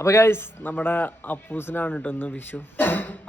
അപ്പോൾ ഗൈസ് നമ്മുടെ അപ്പൂസിനാണ് കേട്ടോ ഇന്ന് വിഷു.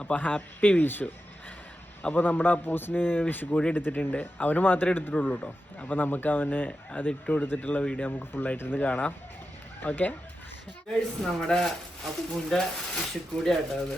അപ്പോൾ ഹാപ്പി വിഷു. അപ്പോൾ നമ്മുടെ അപ്പൂസിന് വിഷു കൂടി എടുത്തിട്ടുണ്ട്. അവന് മാത്രമേ എടുത്തിട്ടുള്ളൂ കേട്ടോ അപ്പോൾ നമുക്ക് അവന് അത് ഇട്ട് കൊടുത്തിട്ടുള്ള വീഡിയോ നമുക്ക് ഫുള്ളായിട്ടിരുന്ന് കാണാം. ഓക്കെ നമ്മുടെ അപ്പൂന്റെ വിഷു കൂടി ആട്ടോ അത്.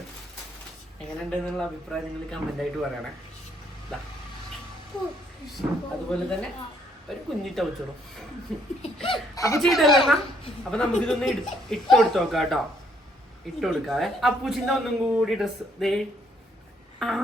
എങ്ങനെയുണ്ടെന്നുള്ള അഭിപ്രായം നിങ്ങൾ കമന്റ് ആയിട്ട് പറയണേ. അതുപോലെ തന്നെ ഒരു കുഞ്ഞിട്ട വെച്ചോളൂ. അപ്പൊ ചെയ്തല്ല അപ്പൊ നമുക്കിതൊന്ന് ഇട്- ഇട്ട് കൊടുത്തു നോക്കാം കേട്ടോ. ഇട്ട് കൊടുക്കാവേ. അപ്പൂച്ചിന്റെ ഒന്നും കൂടി ഡ്രസ് ദേ. ആ.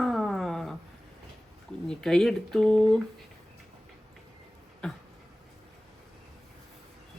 കുഞ്ഞിക്കൈ എടുത്തു.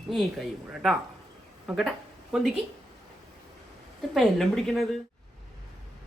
നീ കൈ കൂടെ കേട്ടോ. നോക്കട്ടെ. പൊന്തിക്ക്. ഇതിപ്പോ എല്ലാം പിടിക്കണത്.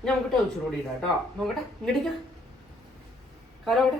നമുക്ക് ടൗച്ചർ ഇടാം കേട്ടോ. നോക്കട്ടെ. ഇങ്ങോട്ടേക്കാ കാലോടെ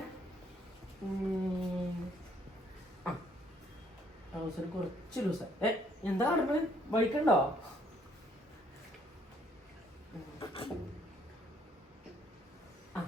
ട്രൗസർ കുറച്ച് ലൂസ് ഏ എന്താ കാണുന്നത് വഴിക്കണ്ടോ ആ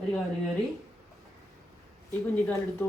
ഒരു കാൽ കയറി. ഈ കുഞ്ഞിക്കാലെടുത്തു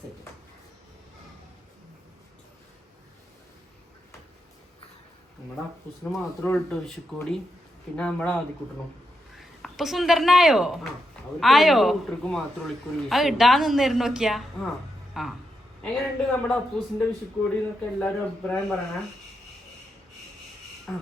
സെറ്റ് നമ്മുടെ അപ്പൂസിന് മാത്രമേ ഉള്ളൂ വിഷുക്കോടി പിന്നെ നമ്മുടെ ആദ്യക്കൂട്ടണം അപ്പൊ സുന്ദരനായോ? ആയോ? കൂട്ടർക്ക് മാത്രമേ അത് ഇടാൻ നിന്നിരുന്നു നോക്കിയാ? ആ. ആ. എങ്ങനെയുണ്ട് നമ്മുടെ അപ്പൂസിന്റെ വിഷുക്കോടി എന്നൊക്കെ എല്ലാരും അഭിപ്രായം പറയണേ? ആ.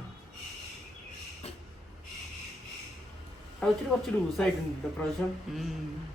ഒത്തിരി കുറച്ച് ലൂസ് ആയിട്ടുണ്ട് കേട്ടോ പ്രാവശ്യം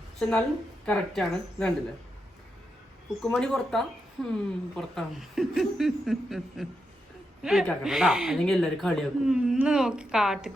പക്ഷെ എന്നാലും കറക്റ്റ് ആണ്. ഇത് കണ്ടില്ലേ ഉക്കുമണി പുറത്താ? പുറത്താണ്. അല്ലെങ്കിൽ എല്ലാരും കളിയാക്കും. നോക്കി കാട്ടി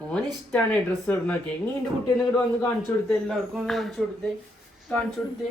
ഓന് ഇഷ്ടാണ് ഡ്രസ്സ് ഇടണൊക്കെ ഇനി എന്റെ കുട്ടിയെ വന്ന് കാണിച്ചു കൊടുത്തേ. എല്ലാവർക്കും കാണിച്ചു കൊടുത്തേ. കാണിച്ചു കൊടുത്തേ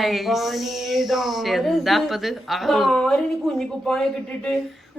ഐ, അമ്പാനേ, ഇതാരത്? എന്താ അപ്പത് ആ, ഇതാരനി കുഞ്ഞിക്കുപ്പായൊക്കെ ഇട്ടിട്ട്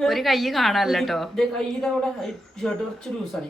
ഒരു കൈ കാണാല്ലോ കൈ ഇതവിടെ ഷർട്ട് കുറച്ച് ലൂസാണ്.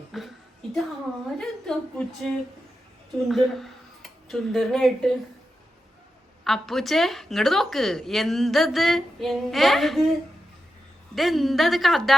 ഇതാരത് പുച്ച്? ചുന്ദര ചുന്ദരനായിട്ട് അപ്പൂച്ചേ ഇങ്ങോട്ട് നോക്ക്. എന്തത്? ഇതെന്തത് കഥ?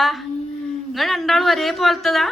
നിങ്ങൾ രണ്ടാളും ഒരേ പോലത്തതാ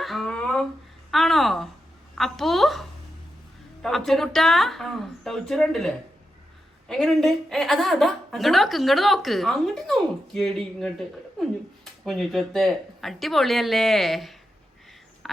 ആണോ? അപ്പൂ? എങ്ങനെയുണ്ട് അതാ അതാ. ഇങ്ങോട്ട് നോക്ക് ഇങ്ങോട്ട് നോക്ക്. അങ്ങോട്ട് നോക്കിയടി ഇങ്ങോട്ട്. കുഞ്ഞു അടിപൊളിയല്ലേ?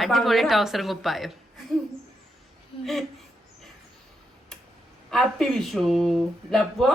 അടിപൊളി ടൗസറും കുപ്പായം. ഹാപ്പി വിഷു. ലപ്പോ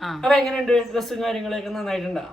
അപ്പൊ? എങ്ങനെയുണ്ട് ഡ്രസ്സും കാര്യങ്ങളൊക്കെ നന്നായിട്ടുണ്ടോ?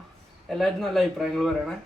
എല്ലാവരും നല്ല അഭിപ്രായങ്ങൾ പറയണേ.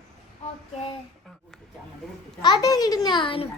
അതെ ഞാനും?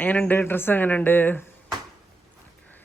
എങ്ങനെയുണ്ട്? ഡ്രസ്സ് എങ്ങനെയുണ്ട്?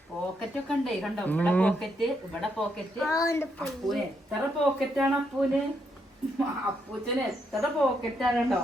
പോക്കറ്റ് ഒക്കെ ഉണ്ടേ കണ്ടോ? ഇവിടെ പോക്കറ്റ് ഇവിടെ പോക്കറ്റ് അപ്പൂന് എത്ര പോക്കറ്റാണ് അപ്പൂന്? അപ്പൂച്ചന് എത്ര പോക്കറ്റാണ് കണ്ടോ?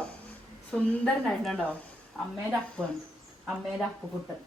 സുന്ദരനായി കണ്ടോ? അമ്മേന്റെ അപ്പാണ് അമ്മേന്റെ അപ്പുകുട്ടൻ.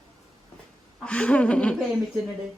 പ്രേമിച്ചിട്ടുണ്ട്.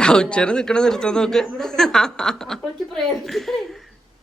ടൗച്ചർ നിക്കണ നിർത്താൻ നോക്ക്.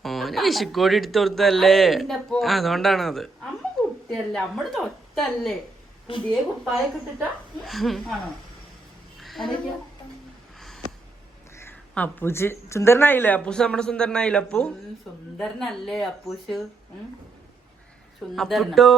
ഓന് വിശുക്കോടി എടുത്ത് കൊടുത്തല്ലേ ഇല്ല പോ. അതുകൊണ്ടാണ് അത് അമ്മ കുട്ടിയല്ല അമ്മടെ തൊറ്റല്ലേ പുതിയ കുപ്പായൊക്കെ ഇട്ടിട്ടാ? ആണോ? അതൊക്കെയാ അപ്പൂച്ച് സുന്ദരനായില്ലേ? അപ്പൂസ് നമ്മുടെ സുന്ദരനായില്ലേ അപ്പു? സുന്ദരനല്ലേ അപ്പൂസ്. അപ്പുട്ടോ?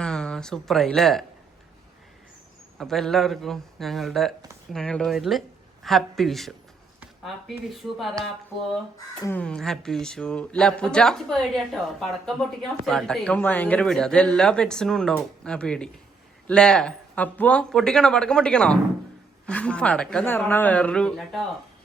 ആ സൂപ്പറായി അല്ലേ അപ്പൊ എല്ലാവർക്കും ഞങ്ങളുടെ ഞങ്ങളുടെ പേരിൽ ഹാപ്പി വിഷു. ഹാപ്പി വിഷു പറ അപ്പോ ഹാപ്പി വിഷു ലപ്പൂച്ച പൂജ? പേടിയാട്ടോ. പടക്കം പൊട്ടിക്കാൻ പടക്കം ഭയങ്കര പേടി അത് എല്ലാ പെറ്റ്സിനും ഉണ്ടാവും. ആ പേടി. അല്ലേ അപ്പോ പൊട്ടിക്കണോ? പടക്കം പൊട്ടിക്കണോ? പടക്കം എന്ന് പറഞ്ഞ വേറൊരു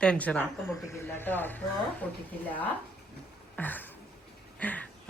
ടെൻഷനാ അപ്പോ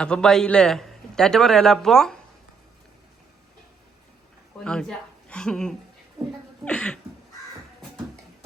അപ്പൊ ബൈല്ലേ ടാറ്റ പറയാലോ അപ്പോ?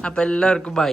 അപ്പൊ എല്ലാവർക്കും ബൈ